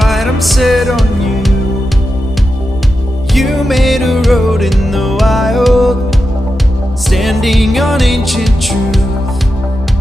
I'm set on you. You made a road in the wild, standing on ancient truth.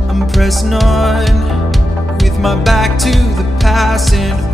I'm pressing on with my back to the past, and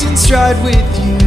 synced in stride with you,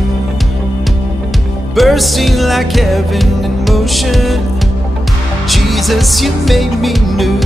bursting like heaven in motion. Jesus, you made me new.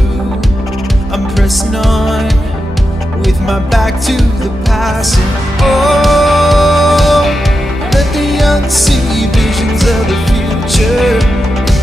I'm pressing on with my back to the past. And oh, let the young see visions of the future.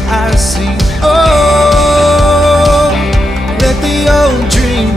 I see, oh, let the old dream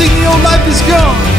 sing The Old Life is Gone.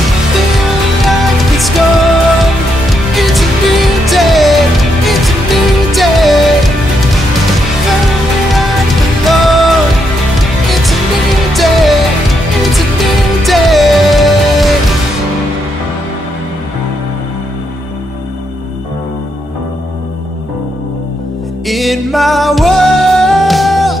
in my world.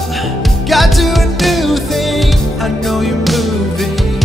Got to a new thing. I know you're moving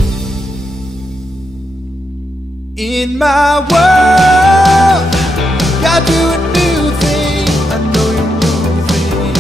in my world. Got to a new thing. I know you're moving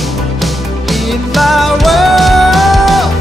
in my world.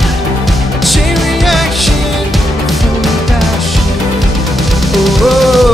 Chain reaction, full of passion. oh. oh, oh.